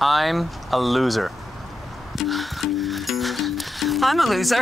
I'm a loser. I'm a loser.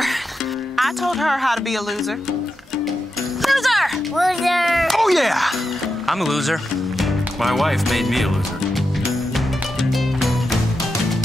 I told her how to be a loser. Loser! Loser. Oh, yeah! I'm a loser. My wife made me a loser.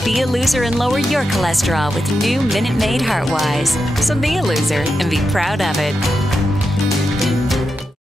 Be a loser and lower your cholesterol with new Minute Maid Heartwise. So be a loser and be proud of it.